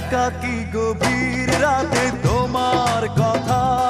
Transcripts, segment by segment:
একাকি গভীর রাতে তোমার কথা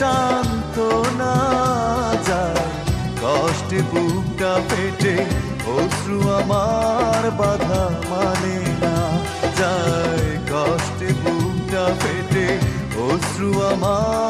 শান্ত না যায়। কষ্টে বুকটা পেটে অশ্রু আমার বাধা মানে না যায়। কষ্টে বুকটা পেটে অশ্রু আমার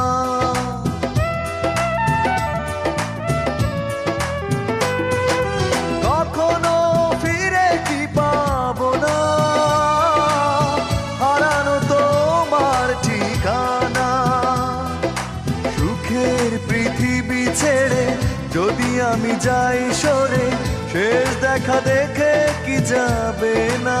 যদি আমি যাই সরে, শেষ দেখা দেখে কি যাবে না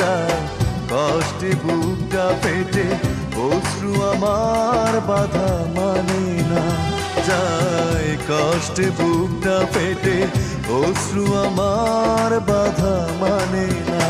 যায়। কষ্টে বুকটা পেটে অশ্রু আমার বাধা মানে না যায়। কষ্টে বুকটা পেটে অশ্রু আমার বাধা মানে না।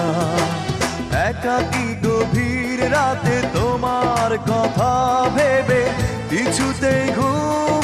একাকি গভীর রাতে তোমার কথা ভেবে কিছুতেই ঘুম